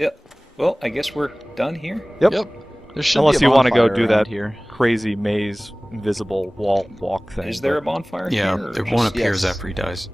Yep. Well, I guess we're done here. Yep. Yep. There should Unless be a you wanna go do that here. Crazy maze, invisible wall walk thing. Is there a bonfire Yeah, here? or the just- one appears yes. after he dies.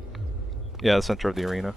Yeah, the center of the arena.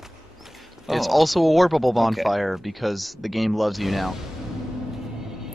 Oh. It's Oh. also a warpable bonfire because the game loves you now.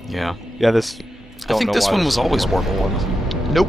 Yeah. Yeah, this. I think this one was always one. warpable. Nope.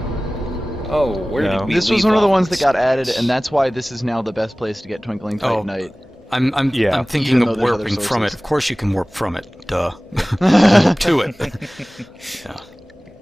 Oh, where No. did we This was leave one of the ones that got added, and that's why this is now the best place to get Twinkling Oh. Titanite. I'm I'm Yeah. I'm thinking Even of though there's other warping from it. Of course you can warp from it. Duh. warp to it. yeah.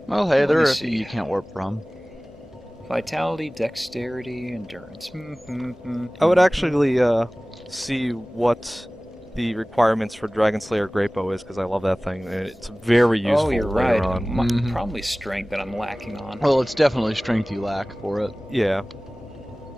Well, hey, Let there are a see. few you can't warp from. Vitality, dexterity, endurance. Hmm, hmm, hmm, I would hmm. actually uh, see what the requirements for Dragon Slayer Great Bow is because I love that thing. and It's very useful Oh, you're later right. on. Mi- Mhm. Probably strength that I'm lacking on. Well, it's definitely strength you lack for it. Yeah.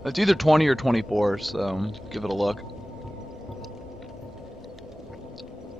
It's either 20 or 24, so give it a look.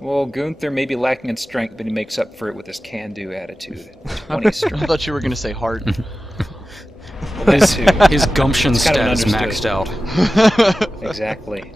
Well, Gunther may be lacking in strength, but he makes up for it with his can-do attitude. 20 I thought you were going to say heart. Well, that. His gumption It's stat is maxed out. Exactly.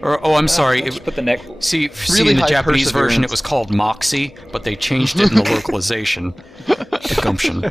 Or oh, I'm uh, sorry. Let's It, put the neck. see, see, in the Japanese version, it was called Moxie, but they changed it in the localization to gumption.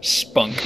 Spunk.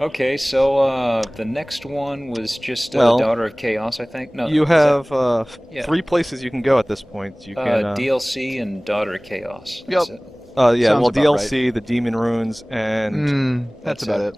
Okay, so uh, the next one was just uh, Well, Daughter of Chaos, I think. No, You is that, have uh, Yeah. three places you can go at this point. You uh, can. Uh, DLC and Daughter of Chaos. Yep. That's it. uh, yeah, Sounds well, about DLC, the Demon Ruins, and Mm, that's, That's about it. it.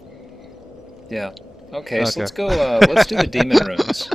Yeah. Okay, so Okay. let's go. Uh, let's do the Demon Ruins.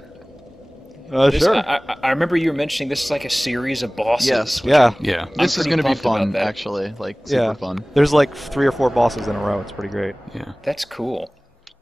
Uh, This, sure. I, I, I remember you were mentioning this is like a series of bosses. Yes. which yeah, Yeah. I'm This is going to be fun, actually. Like, super Yeah. fun. there's like three or four bosses in a row. It's pretty great. Yeah. That's cool.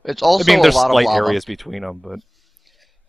It's also I mean, there's a there's lot slight of lava. areas between them, but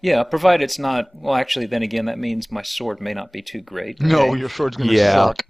Yeah, provided it's not. Well, actually, then again, that means my sword may not be too great. No, your sword's going to Yeah. suck.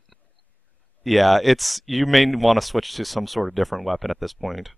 yeah, it's you may want to switch to some sort of different weapon at this point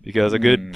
because a good Hmm.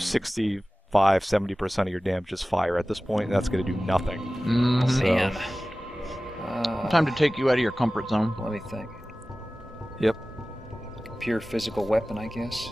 65, 70 percent of your damage is fire at this point. And that's going to do nothing. Mhm. So- Man. Uh, Time to take you out of your comfort zone. Let me think. Yep. Pure physical weapon, I guess.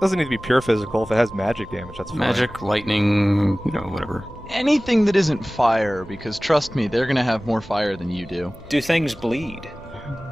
doesn't need to be pure physical. If it has magic damage, that's fine. Magic, lightning, you know, whatever. Anything that isn't fire, because trust me, they're going to have more fire than you do. Do things bleed?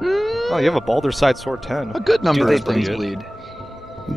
Oh, you have a Balder's Side Sword 10. A good number Do they of things bleed? bleed.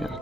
Yeah.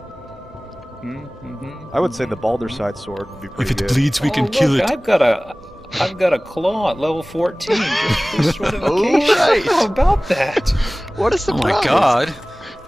Mm-hmm. I would say the Balder's Side Sword would be pretty good. If it bleeds, we oh, can look, kill it. I've got a, I've got a claw at level 14 just for sort of Oh, occasion. right. How about that? What a Oh my god.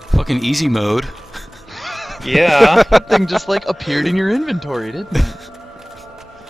Fucking easy mode. Yeah, That thing just like appeared in your inventory, didn't it?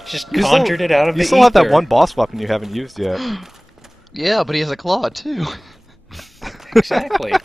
just You still- conjured it out of the You the still have that one boss weapon you haven't used yet. Yeah, but he has a claw too. Exactly.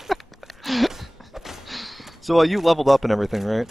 So uh, you leveled up and everything, right?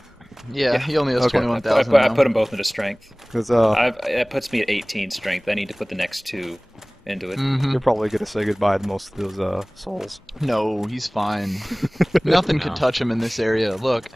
Yeah, he only has Okay. twenty-one I, thousand. put, I put them both into strength. Because uh, I've, that puts me at 18 strength. I need to put the next two into it. hmm you're probably gonna say goodbye to most of those uh, souls. No, he's fine. Nothing No. could touch him in this area. Look,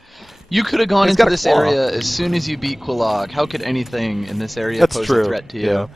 you could have gone He's into this area as soon as you beat Quelaag. How could anything in this area That's pose true. a threat to you? Yeah.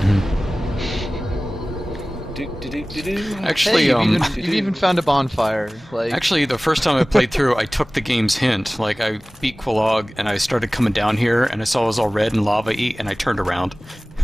Do, do. Actually, Hey, you've, um, even, you've even found a bonfire. Like, Actually, the first time I played through, I took the game's hint. Like, I beat Quelaag, and I started coming down here, and I saw it was all red and lava-y, and I turned around.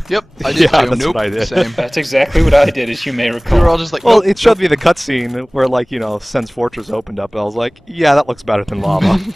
yep, I did Yeah, too. that's what I did. Same. That's exactly what I did, as you may recall. We recall. were all just like, Well, nope, it showed me the cutscene where, like, you know, Sen's Fortress opened up, and I was like, yeah, that looks better than lava.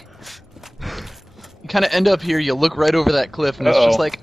You kind of end up here. You look right over that cliff, and it's just like,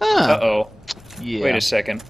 ah, Uh-oh. yeah. Wait a second.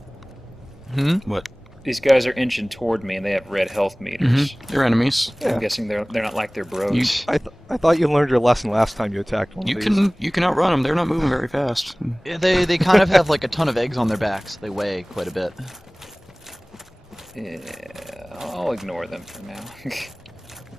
Hmm? What? These guys are inching toward me, and they have red health meters. hmm They're enemies. Yeah. I'm guessing they're they're not like their bros. You, I, th- I thought you learned your lesson last time you attacked one you of these. can you can outrun them. They're not moving very fast. Yeah, They they kind of have like a ton of eggs on their backs. They weigh quite a bit. Yeah, I'll ignore them for now.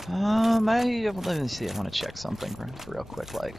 Um, I let me see. I want to check something real, real quick. Like,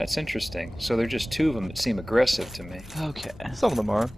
That's interesting. So they're just two of them that seem aggressive to me. okay, Some of them are.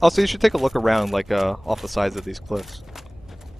Also, you should take a look around, like, uh, off the sides of these cliffs.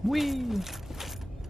we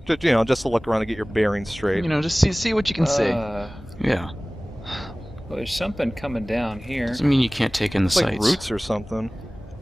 Just, you know, just to look around and get your bearings straight. you know just see see what you can see. Uh, Yeah. well, there's something coming down here. Doesn't mean you can't take in the it's like roots or something.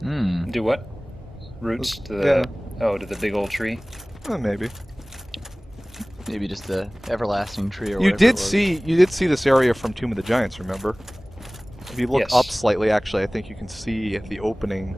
Hmm. Do what? Roots to the Yeah. oh to the big old tree. Uh, maybe. Maybe just the everlasting tree or You whatever it did was. see you did see this area from Tomb of the Giants, remember? If you look Yes. up slightly, actually, I think you can see the opening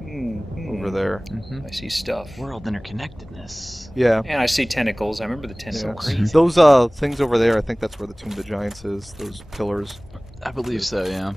Hmm, over there. Mhm. I see stuff. World interconnectedness. Yeah. And I see tentacles. I remember the yeah. tentacles. crazy. Those uh things over there, I think that's where the Tomb of the Giants is. Those pillars, I believe so. Yeah.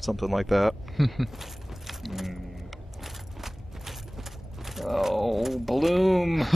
something like that. Hmm. Oh, Bloom.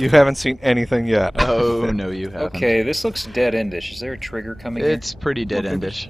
You haven't seen anything yet. oh no, you haven't. okay, this looks dead endish. Is there a trigger coming in? It's pretty dead endish.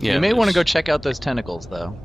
Yeah, you may want to go check out those tentacles, though.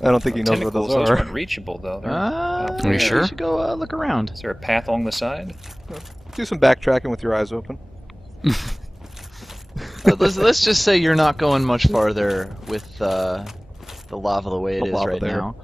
I don't think he knows where those those are. aren't reachable though. They're Ah, out Are you sure? You should go uh, look around. Is there a path along the side? Do some backtracking with your eyes open. Uh, let's, let's just say you're not going much farther with uh, the lava the way it The is right there. now.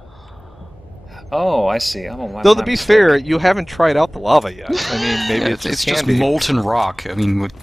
Oh, I see. I'm a Though my to be mistake. fair, you haven't tried out the lava yet. I mean, maybe Yeah, it's, it's, just just candy. molten rock. I mean, what-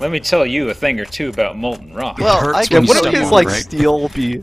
Let me tell you a thing or two about molten rock. Well, hurts I Yeah, can when you his like right? steel be?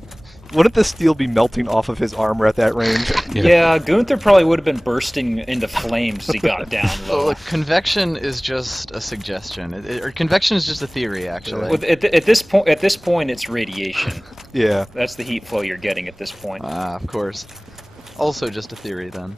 Wouldn't the steel be melting off of his armor at that range? yeah. yeah. Gunther probably would have been bursting into flames as he got down Oh, low. look, convection is just a suggestion, it, it- or convection is just a theory, actually. With- at, at this point, at this point, it's radiation. yeah. That's the heat flow you're getting at this point. Ah, of course. Also, just a theory then.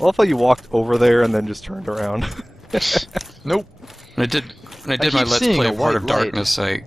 I love how you walked over there and then just turned around. Nope. When I did I did I my Let's Play a of Heart of light. Darkness, I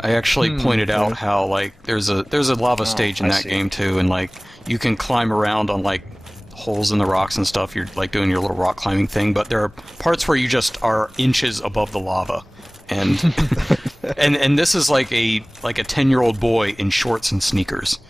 I actually Hmm, pointed out how like there's a there's a lava Oh, stage in I that see. game too, and like you can climb around on like holes in the rocks and stuff. You're like doing your little rock climbing thing, but there are parts where you just are inches above the lava, and and and this is like a like a ten year old boy in shorts and sneakers.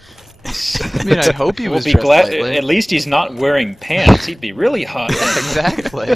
I mean, I hope he We'll was be dressed glad. lightly. At least he's not wearing pants. He'd be really hot. exactly.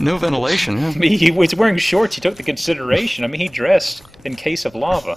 No ventilation. Yeah. I mean, he was wearing shorts. He took the consideration. I mean, he dressed in case of lava.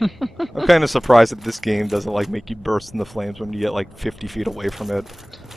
I'm kind of surprised that this game doesn't like make you burst in the flames when you get like 50 feet away from it.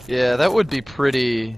Yeah, that would be pretty.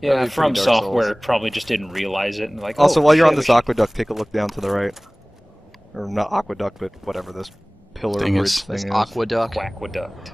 Yeah, That'd be from pretty software Souls. probably just didn't realize it and like. Also, oh, while you're on this we should- aqueduct, take a look down to the right, or not aqueduct, but whatever this pillar Thing bridge is- thing is. aqueduct. aqueduct.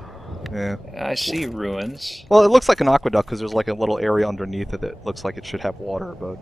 Yeah. I see ruins. Well, it looks like an aqueduct because there's like a little area underneath it that looks like it should have water, but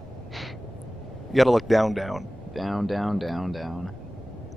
you got to look down, down. Down, down, down, down.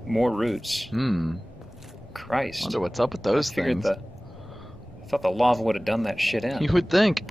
More roots. Hmm. Christ. Wonder what's up with those I things. the. I thought the lava would have done that shit in. You would think.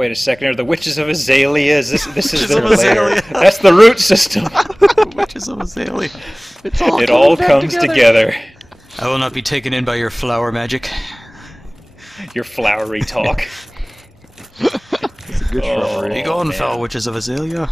Wait a second. Are the witches of Azalea? Is this this is their of lair? Azalea. That's the root system. the Witches of Azalea. It's all it all comes together. I will not be taken in by your flower magic. Your flowery talk. It's a good Oh. shrubbery. Be gone, man. foul witches of Azalea.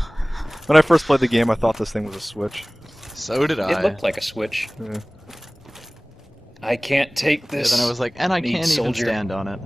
When I first played the game, I thought this thing was a switch. So did I. It looked like a switch. Yeah. I can't take Yeah, this. then I was like, and I can't even stand on it.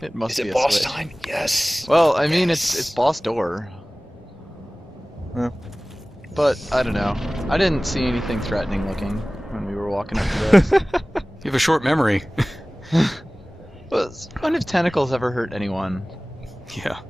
It must is be it a boss switch. time? Yes. Well, I mean, it's Yes. it's boss door. Yeah. But I don't know. I didn't see anything threatening looking when we were walking up to this. You have a short memory. but when have tentacles ever hurt anyone? yeah.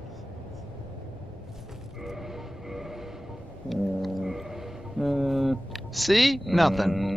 See? Nothing.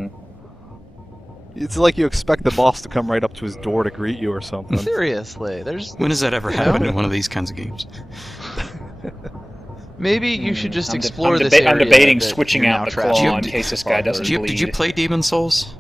It's like you expect the boss to come right up to his door to greet you or something. Seriously, there's When does that ever happen in one of these kinds of games? maybe you should just I'm de- explore I'm this deba- I'm debating switching out the trapped claw in. in case this guy doesn't Did you, bleed. did you play Demon Souls?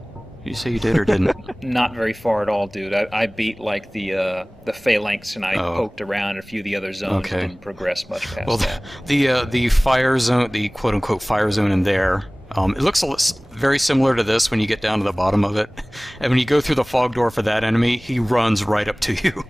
Did you say you did or didn't? Not very far at all, dude. I, I beat like the uh, the phalanx and I Oh. poked around a few of the other zones. Okay. Didn't progress much past well, the that. the, uh, the fire zone, the quote unquote fire zone in there, um, it looks a li- very similar to this when you get down to the bottom of it. And when you go through the fog door for that enemy, he runs right up to you.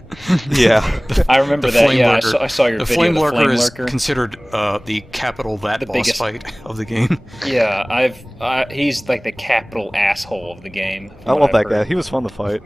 yeah. I remember The that. flame Yeah, I saw, I saw your the video. flame the lurker flame is lurker. considered uh, the capital that The boss biggest- fight of the game. Yeah, I've. Uh, he's like the capital asshole of the game. I love that guy. He was fun to fight.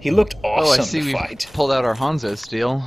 He looked awesome. Oh, awesome I see to we fight. pulled out our Hanzo steel.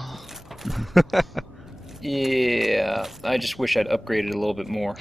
Yeah, I just wish I'd upgraded a little bit more.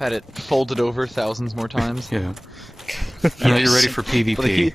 Had it folded over thousands more times. Yeah. Now you're ready for For the PvP.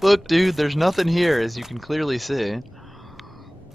Look, dude, there's nothing here, as you can clearly see.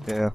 Yeah.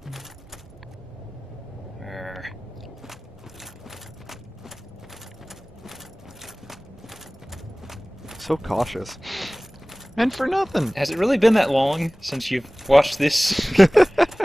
So cautious. And for nothing. Has it really been that long since you've watched this?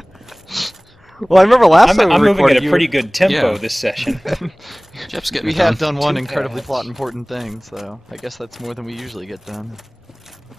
Well, I remember last I'm, time we I'm moving at a you- pretty good tempo Yeah. this session. Jeff's getting We it have done. done one Two incredibly paths. plot important thing, so I guess that's more than we usually get done.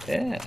Yeah.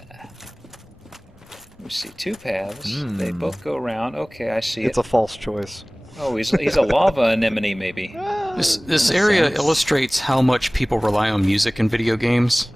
We see two paths. Hmm. They both go around. Okay, I see It's it. a false choice. Oh, he's he's a lava anemone, maybe. This this area sense. illustrates how much people rely on music in video games.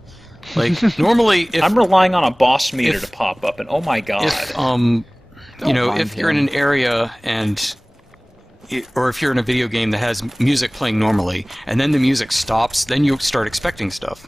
Like normally, if I'm relying on a boss meter if- to pop up, and oh my god. if um, you Don't know, if you're in an area and i- or if you're in a video game that has music playing normally and then the music stops, then you start expecting stuff.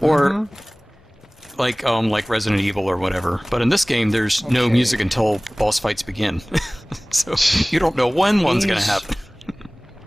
Or Mm-hmm. like um like Resident Evil or whatever. But in this game there's no music until boss fights begin. so you don't know when one's going to happen.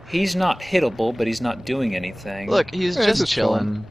He's not hittable, but he's not doing anything. Look, he's Yeah, just just chilling.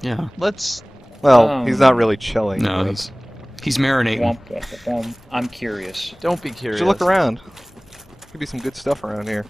chilling. Yeah. Let's. Well, Um, he's not really chilling. No, but- he's he's marinating. I'm curious. Don't be curious. should look around. Could be some good stuff around here.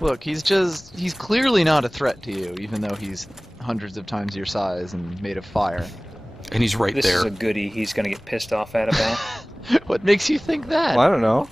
Look, he's just. He's clearly not a threat to you, even though he's hundreds of times your size and made of fire. And he's right This there. is a goodie he's gonna get pissed off at about. what makes you think that? Well, I don't know.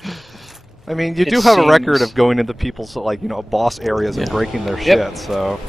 I mean, you It do have a record of going into people's like you know boss areas and breaking their Yep. shit. So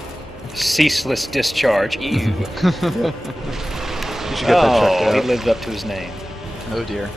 Ceaseless discharge. Ew. you should get that oh, checked he lived up to his name. Oh dear.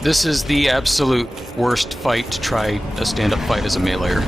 This is the absolute worst fight to try a stand-up fight as a meleeer.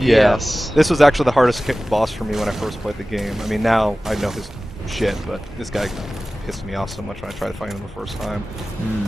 Yeah. Yes. This was actually the hardest kick boss for me when I first played the game. I mean, now I know his shit, but this guy pissed me off so much when I tried to fight him the first time. Hmm.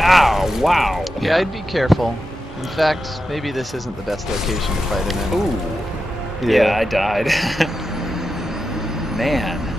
Ow! Wow. Yeah, I'd be careful. In fact, maybe this isn't the best location to fight him in. Ooh. Yeah, I died. Man,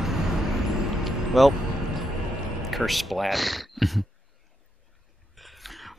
Well, curse splat.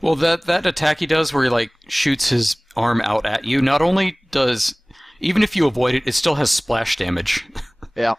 Well, that that attack he does, where he like shoots his arm out at you, not only does even if you avoid it, it still has splash damage. Yeah.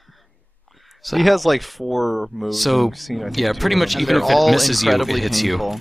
So, he has like four moves. So, and we've seen, I think, yeah, pretty much even if it misses you, it incredibly hits you.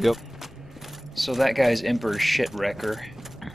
Yep. So that guy's Emperor shit wrecker.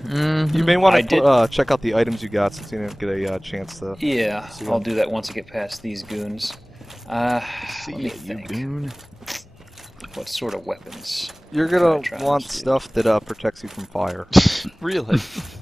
Mhm. You may want to uh, check out the items you got since you didn't get a uh, chance to. Yeah, See I'll him. do that once I get past these goons. Uh, See let me ya, you think. goon. What sort of weapons? You're gonna want this, stuff that uh, protects you from fire. Really?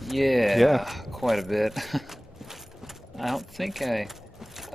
Yeah, Yeah. quite a bit. I don't think I.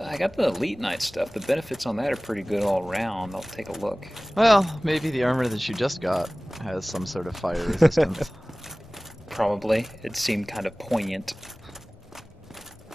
I got the Elite Knight stuff. The benefits on that are pretty good all around. I'll take a look. well, maybe the armor that you just got has some sort of fire resistance. Probably. It seemed kind of poignant.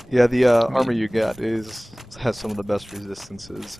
yeah, the uh, armor you got is has some of the best resistances.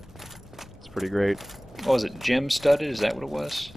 It's pretty great. What was it? Gem studded? Is that what it was?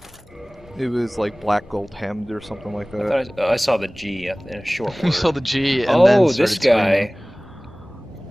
It was like black gold hemmed or something like that. thought I, oh, I saw the G in a short you saw the G and then oh, started this guy. screaming.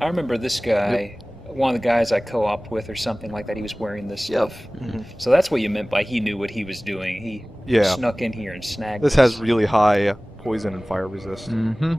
I remember this guy. One of the guys I co-op with or something like that. He was wearing this Yep. stuff. Mhm. So that's what you meant by he knew what he was doing. He Yeah. snuck in here and snagged This us. has really high poison and fire resist. Mm-hmm.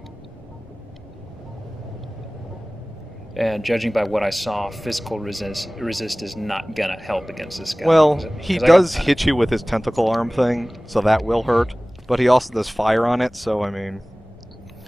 And judging by what I saw, physical resist, resist is not gonna help against this guy. Well, 'Cause- he 'cause I got- does hit you with his tentacle arm thing, so that will hurt. But he also does fire on it, so I mean,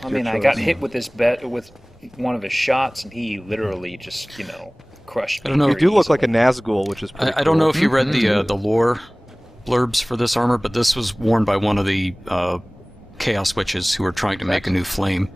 I your mean, I got hit with this bet with one of his shots, and he literally just, you know, crushed I don't know. you very do look like a. Nazgul, which is pretty I, I don't know if you read the Mm-hmm. uh, the lore blurbs for this armor, but this was worn by one of the uh, Chaos Witches who were trying to make a new flame.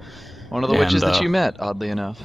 One of the And, witches that uh, you met, oddly enough.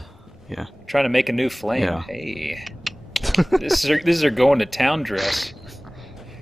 Yeah. trying to make a new flame. Yeah. Hey, this is her, this is her going to town dress.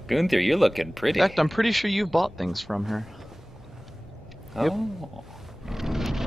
Gunther, you're looking pretty. In fact, I'm pretty sure you've bought things from her. Yep. Oh,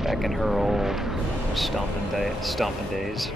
back in her old stomping day, stomping days.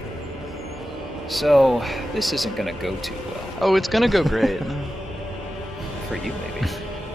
So this isn't gonna go too well Oh, it's gonna go great. for you, maybe.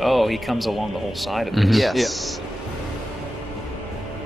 Oh, he comes along the whole side of this. Mm-hmm. yes.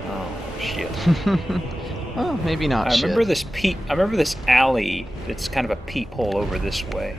Oh shit. Oh, maybe not. I remember this peep. I remember this alley. that's kind of a peephole over this way.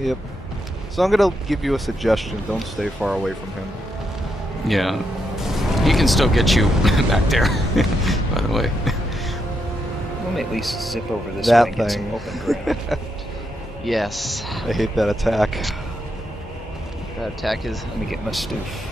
Yep. So I'm gonna give you a suggestion. Don't stay far away from him. Yeah. He can still get you back there, by the way. Let me at least zip over this That way and get some thing. open ground. Yes. I hate that attack. That attack is. Let me get my stuff.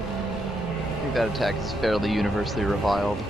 I think that attack is fairly universally reviled.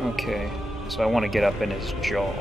Okay, so I want to get up in his jaw.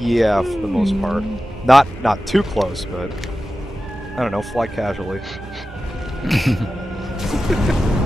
Yeah, for the most part. Not not too close, but I don't know. Fly casually.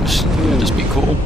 just, just be cool.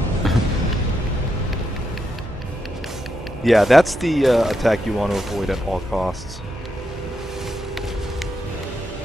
Yeah, that's the uh, attack you want to avoid at all costs.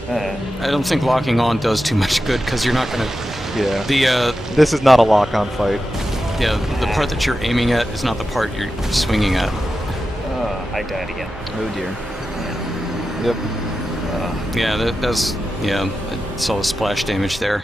Uh, I don't think locking on does too much good because you're not gonna. Yeah. The uh, This is not a lock-on fight. yeah, the part that you're aiming at is not the part you're swinging at. uh, I died again. Oh dear. Yep. Uh, Yeah, that, that's yeah. I saw the splash damage there.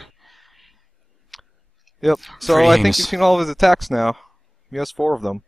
Yep. So Pretty I think heinous. you've seen all of his attacks now. He has four of them.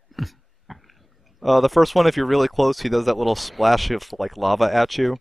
Uh, the first one, if you're really close, he does that little splash of like lava at you.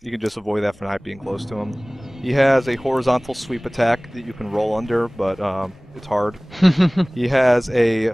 You can just avoid that for not being close to him. He has a horizontal sweep attack that you can roll under, but um, it's hard. he has a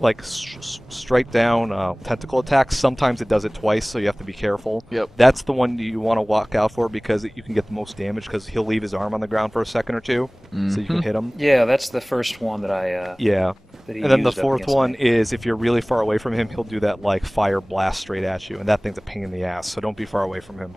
like s- s- straight down uh, tentacle attacks. Sometimes it does it twice, so you have to be careful. Yep. That's the one you want to walk out for because you can get the most damage because he'll leave his arm on the ground for a second or 2 so you can Mhm. hit him. yeah, that's the first one that I. Uh, Yeah. that And then the fourth one me. is if you're really far away from him, he'll do that like fire blast straight at you, and that thing's a pain in the ass. So don't be far away from him.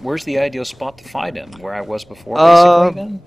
Where's the ideal spot to fight him? Where I was before, basically. then.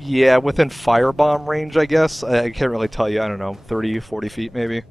Yeah, within firebomb range, I guess. I I can't really tell you. I don't know, 30, 40 feet maybe.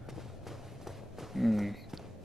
Hmm.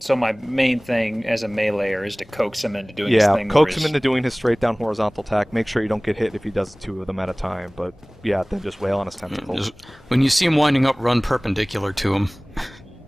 So my main thing as a meleeer is to coax him into doing his yeah, coax him into doing his straight down horizontal attack. Make sure you don't get hit if he does two of them at a time. But yeah, then just wail on his Yeah, tentacles. when you see him winding up, run perpendicular to him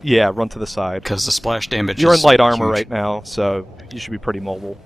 Yeah, run to the side. because the splash damage. You're is in light armor huge. right now, so you should be pretty mobile.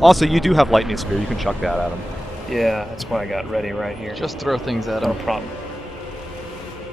Also, you do have lightning spear. You can chuck that at him. Yeah, that's why I got ready right here. Just throw things at no him. problem.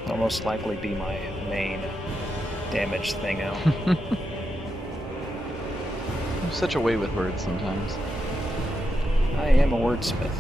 That'll most likely be my main damage thing out. I'm such a way with words sometimes. I am a wordsmith.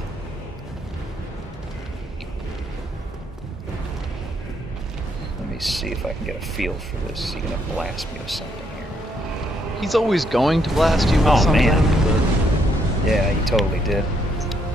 Let me see if I can get a feel for this. Is he gonna blast me with something here? He's always going to blast you with Oh, something. Oh man. Yeah, he totally did.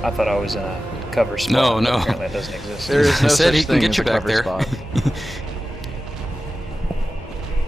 I thought I was in a cover spot. No, no. Apparently that doesn't exist. There is no I said such he can get as you back cover there. spot.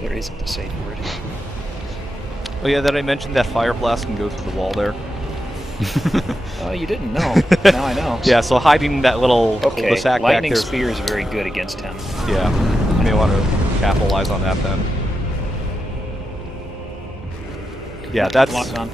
There isn't a safe word. Oh yeah, that I mentioned that fire blast can go through the wall there? Oh, you didn't know. now I know. Yeah, so hiding that little Okay, cul-de-sac back lightning there. spear is very good against him. Yeah, you may want to capitalize on that then. Yeah, that's. Lock on.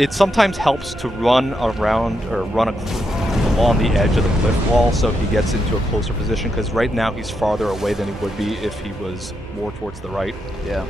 It sometimes helps to run around or run along the edge of the cliff wall so he gets into a closer position. Because right now he's farther away than he would be if he was more towards the right. Yeah.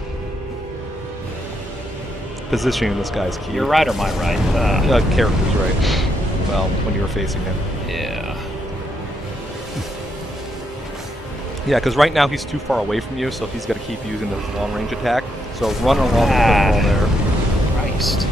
Positioning this guy's key. You're right or my right? Uh, Uh, character's right. Well, when you were facing him. yeah. Yeah, because right now he's too far away from you, so he's got to keep using those long range attack. So run along Ah. the cliff wall there. Christ.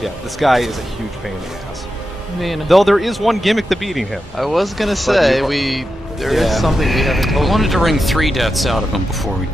Yeah, this guy is a huge pain in the ass. I mean, Though there is one gimmick to beating him. I was gonna say you- we there is Yeah. something we haven't I wanted you. to wring three deaths out of him before we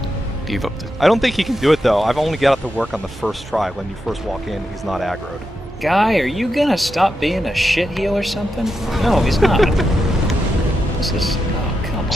gave up the. I don't think he can do it though. I've only got it to work on the first try. When you first walk in, he's not aggroed. Guy, are you gonna stop being a shit heel or something? No, he's not. this is. Oh, come on.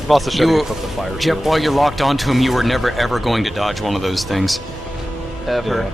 You've also shown You- you equip the fire Jep, shield. while you're locked onto him, you were never ever going to dodge one of those things. ever. Yeah.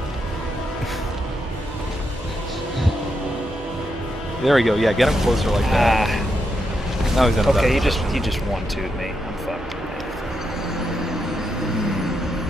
There we go. Yeah, get him closer like that. Ah, Now he's in a better okay, you just position. you just one two'd me. I'm fucked.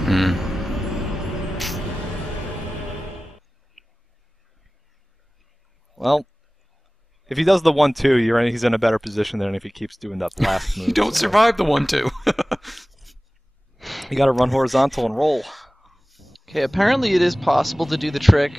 Hmm. Well, if he does the one two, you're in, he's in a better position than if he keeps doing that last move. You don't so. survive the one two. You got to run horizontal and roll. Okay, apparently it is possible to do the trick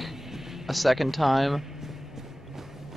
a second time,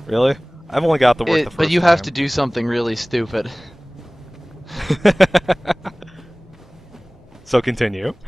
Really? I've only got the work It- the first but you have to do something really stupid. so continue.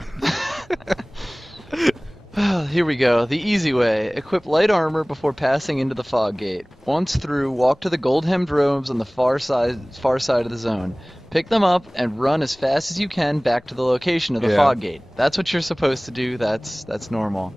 Here we go. The easy way. Equip light armor before passing into the fog gate. Once through, walk to the gold hemmed robes on the far side far side of the zone. Pick them up and run as fast as you can back to the location of the Yeah. fog gate. That's what you're supposed to do. That's that's normal.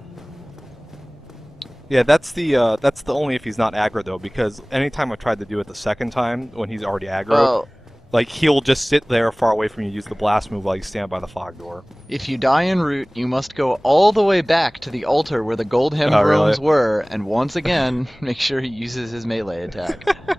Yeah, that's the uh, that's the only if he's not aggro though, because anytime I tried to do it the second time when he's already aggro, Well, like he'll just sit there far away from you, use the blast move while you stand by the fog door. if you die en route, you must go all the way back to the altar where the gold hem Oh, really? rooms were, and once again make sure he uses his melee attack.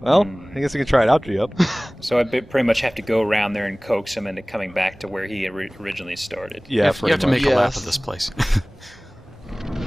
Well, Hmm. I guess you can try it out, G up. So I bi- pretty much have to go around there and coax him into coming back to where he originally started. Yeah, you have, you have to much. make a lap of this place.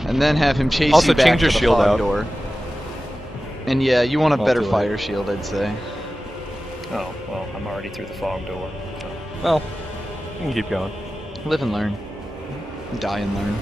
And then have him chase Also, you back change to your the shield fog out. door. And yeah, you want a I'll better do it. fire shield, I'd say. Oh, well, I'm already through the fog door. Oh. Well, you can keep going. Live and learn. Die and learn.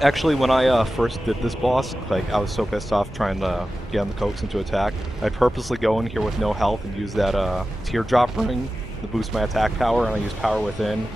Actually, when I uh, first did this boss, like I was so pissed off trying to get him to coax into attack, I purposely go in here with no health and use that uh, teardrop ring to boost my attack power, and I used power within,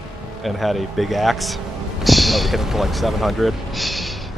and had a big axe. I would hit him for like 700, and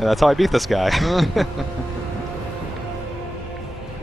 that's how I beat this guy.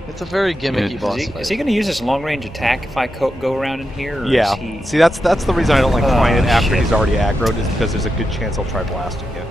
It's a very gimmicky Yeah. boss Is he, fight. is he going to use his long range attack if I co- go around in here? Or yeah. Is he... See, that's that's the reason I don't like ah, Oh, trying it after shit. he's already aggroed, is because there's a good chance I'll try blasting him.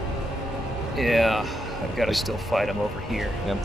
Yeah, I've got to still fight him over here. Yeah,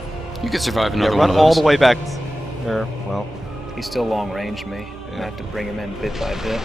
You could survive yeah another run one of all the way back. There, well, He's still long ranged me. I'm Yeah. gonna have to bring him in bit by bit.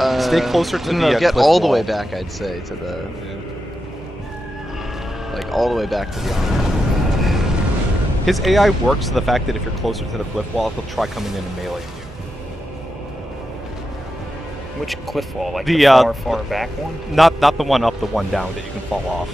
Uh, Stay closer to no, the, no, uh, get cliff all the way back, I'd say, to the like all the way back to the armor. his AI works to the fact that if you're closer to the cliff wall, he'll try coming in and meleeing you. Which cliff wall? Like The, the, uh, far, far back one? Not not the one up, the one down that you can fall off.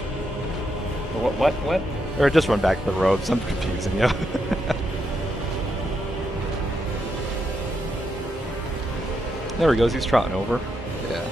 What? What? What? Or just run back to the roads. I'm confusing you. there he goes. He's trotting over. Yeah.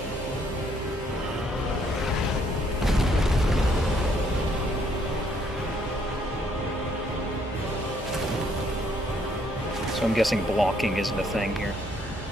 So I'm guessing blocking isn't a thing here.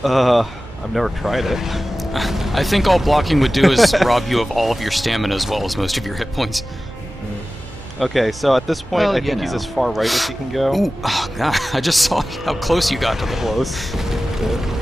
Uh, I've never tried it. I think all blocking would do is rob you of all of your stamina as well as most of your hit points. Okay, so at this point, Well, I you think he's as far right as he can go. Ooh, oh, God, I just saw how close you got to the Close.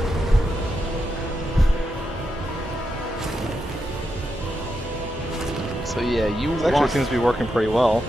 So yeah, you This actually seems to be working pretty well.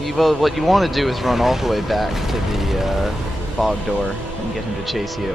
you, well, what you want to do is run all the way back to the uh, fog door and get him to chase you.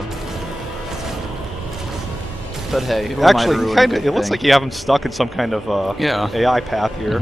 But hey, who am I to Actually, ruin kind of. It looks thing? like you have him stuck in some kind of uh, Yeah. AI path here.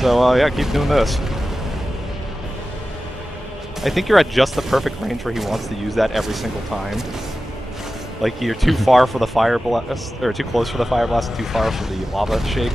So uh, yeah, keep doing this. I think you're at just the perfect range where he wants to use that every single time. Like you're too far for the fire blast, or too close for the fire blast, and too far for the lava shake.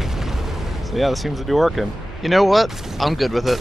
So yeah, this seems to be working. You know what? I'm good with it.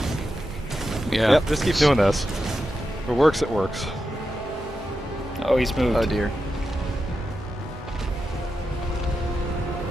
Yeah. Yep, just keep doing this. If it works, it works. Oh, he's moved. Oh dear.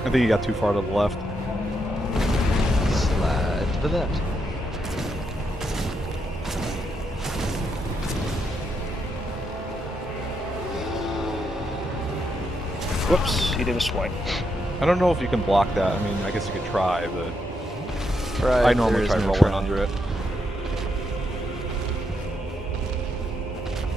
I think he got too far to the left. Slide to the left. Whoops, he did a swipe. I don't know if you can block that. I mean, I guess you could try, but Right. I normally try is no rolling try. under it.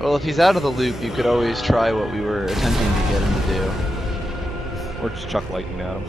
Well, if he's out of the loop, you could always try what we were attempting to get him to do. Or just chuck lightning at him.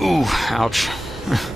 Ooh, ouch.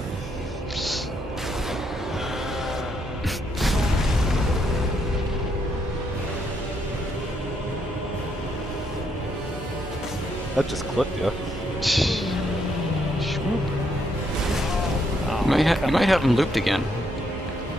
that just clipped you. Oh, You might, ha- you might have him looped again.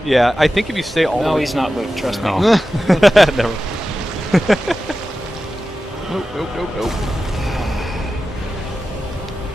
Yeah, I think if you stay all the No, he's not looped. Trust me. Oh. Never. Nope, nope, nope, nope.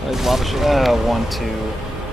Nice lava shake. Uh, one, two,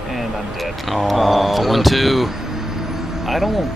and I'm dead. Oh, Oh. I don't.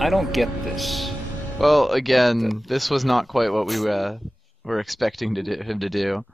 I don't get this. Well, again, this was not quite what we uh, were expecting to do, him to do.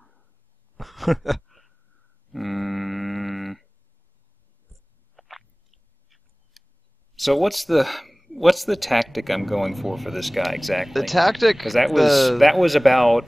Hmm. So what's the what's the tactic I'm going for for this guy exactly? The tactic, because that was the, that was about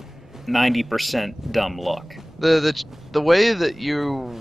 ninety percent dumb luck. the the the way that you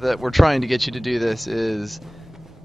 that we're trying to get you to do this is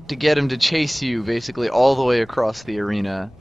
to get him to chase you basically all the way across the arena,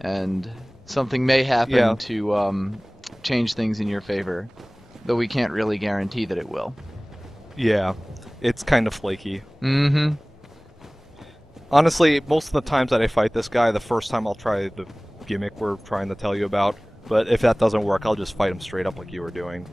and something may happen Yeah. to um, change things in your favor, though we can't really guarantee that it will. Yeah. It's kind of flaky. Mm-hmm. Honestly, most of the times that I fight this guy, the first time I'll try the gimmick we're trying to tell you about. But if that doesn't work, I'll just fight him straight up like you were doing.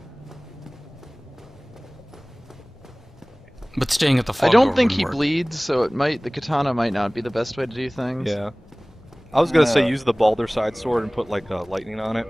But staying at the fall. I don't think he work. bleeds, so it might the katana might not be the best way to do things. Yeah. I was gonna say Uh, use the Balder side sword and put like uh, lightning on it.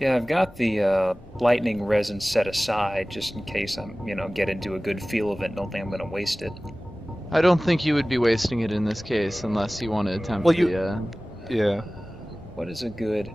Yeah, I've got the uh, lightning resin set aside just in case I'm, you know, get into a good feel of it. and Don't think I'm going to waste it. I don't think you would be wasting it in this case unless you want to attempt Well, you- the. Uh, Yeah. What is a good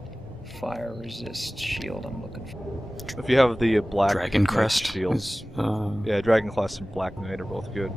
fire resist shield I'm looking for? If you have the uh, black Dragon Crest. shield. is, uh, Yeah, Dragon Crest and Black Knight are both good.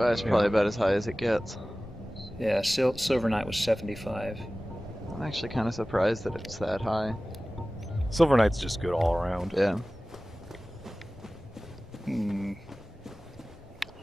Eighty-five is probably Yeah. about as high as it gets. Yeah, Sil- Silver Knight was 75. I'm actually kind of surprised that it's that high. Silver Knight's just good all around. Yeah. Hmm.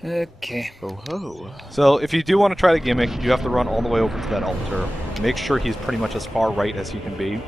Okay. Oh ho. So if you do want to try the gimmick, you have to run all the way over to that altar. Make sure he's pretty much as far right as he can be.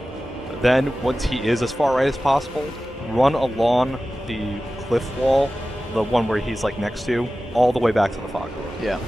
Then, once he is as far right as possible, run along the cliff wall, the one where he's like next to, all the way back to the fog door. Yeah.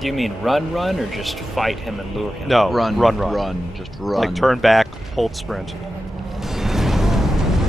Do you mean run, run, or just fight him and lure him? No, run, run, run, run, just run. Like turn back, hold sprint.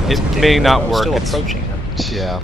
That's it may not I'm work. Still It's- approaching him. Yeah.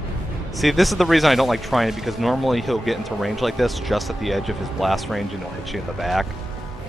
See, this is the reason I don't like trying it because normally he'll get into range like this just at the edge of his blast range and he'll hit you in the back.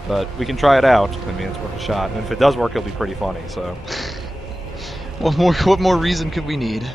But we can try it out. I mean, it's worth a shot. And if it does work, it'll be pretty funny. So What more? What more reason could we need?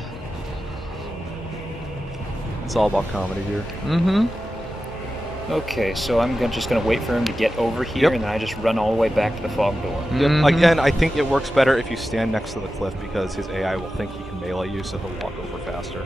It's all about comedy here. Mm-hmm. Okay, so I'm gonna, just gonna wait for him to get over here, Yep. and then I just run all the way back to the fog door. Yep. Mhm. Again, I think it works better if you stand next to the cliff because his AI will think he can melee you, so he'll walk over faster.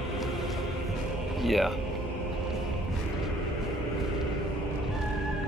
Yeah.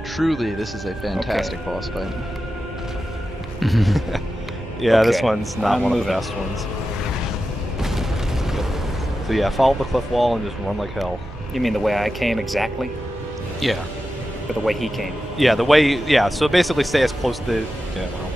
Truly, this is a fantastic boss fight. Yeah, this one's not I'm one moving. of the best ones. So yeah, follow the cliff wall and just run like hell. You mean the way I came exactly, yeah. or the way he came? Yeah, the way. Yeah, so basically stay as close to. The Yeah, well.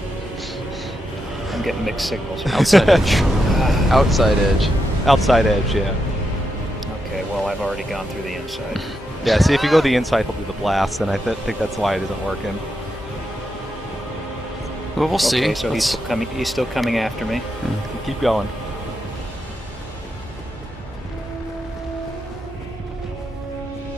I'm getting mixed signals. Outside edge. Outside edge. Outside edge, yeah. Okay, well I've already gone through the inside. Yeah, see, if you go the inside, he'll do the blast, and I th- think that's why it isn't working. Well, we'll see. Okay, so he's still coming. He's still coming after me. Keep going.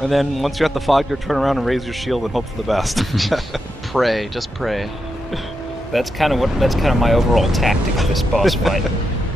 And then once you're at the fog, you turn around and raise your shield and hope for the best. Pray, just pray. That's kind of what. That's kind of my overall tactic of this boss fight,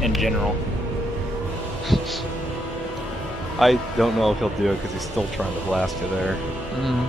in general. I don't know if he'll do it because he's still trying to blast you there. Mm.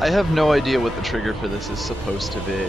I have no idea what the trigger for this is supposed to be.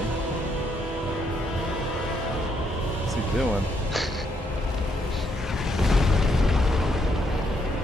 What's he doing?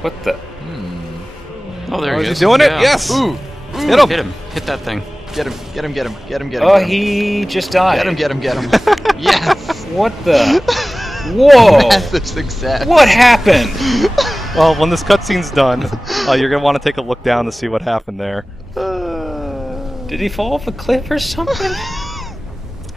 What the? Hmm. oh, there Oh, he is he goes. doing it? Yes! Ooh! Hit him! Hit him. Hit that thing. Get him! Get him! Get him! Get him! Get him! Oh, get him. he just died. Get him! Get him! Get him! yes! What the? Whoa! Massive success. What happened? Well, when this cutscene's done, uh, you're going to want to take a look down to see what happened there. Did he fall off a cliff or something?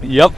Yep.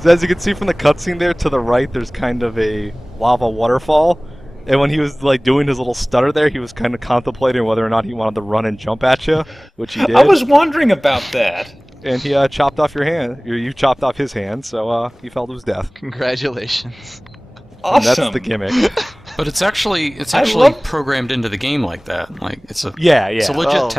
so as you can see from the cutscene there to the right, there's kind of a lava waterfall. And when he was like doing his little stutter there, he was kind of contemplating whether or not he wanted to run and jump at you, which he did. I was wondering about that. And he uh, chopped off your hand. You, you chopped off his hand, so uh, he fell to his death. Congratulations. And Awesome. that's the gimmick. But it's actually it's actually love- programmed into the game like that. Like it's a yeah, yeah. it's a legit Oh. tactic.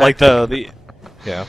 like the the yeah.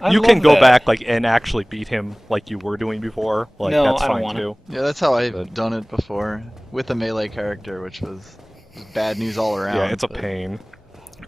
I you can go that. back like and actually beat him like you were doing before. Like No, that's I don't wanna. too. Yeah, that's how I've But- done it before with a melee character, which was was bad news all around. Yeah, it's a pain.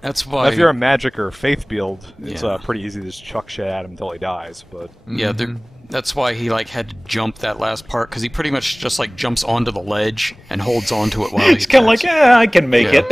That's Now, why if you're a magic or faith build, it's Yeah. uh, pretty easy to just chuck shit at him until he dies. But yeah, there- Mhm. that's why he like had to jump that last part because he pretty much just like jumps onto the ledge and holds onto it while He's kind of like, yeah, I can make Yeah. it.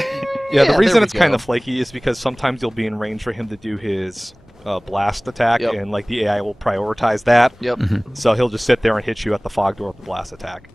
yeah, Yeah, the reason it's kind of flaky is because sometimes you'll be in range for him to do his uh, blast attack, Yep. and like the AI will prioritize that. Yep. So he'll just sit there and hit you at the fog door with the blast attack.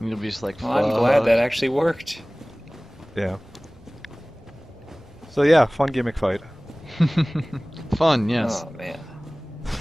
You'll be just like, well, I'm glad that actually worked. Yeah. So yeah, fun gimmick fight. Fun, yes. Oh man.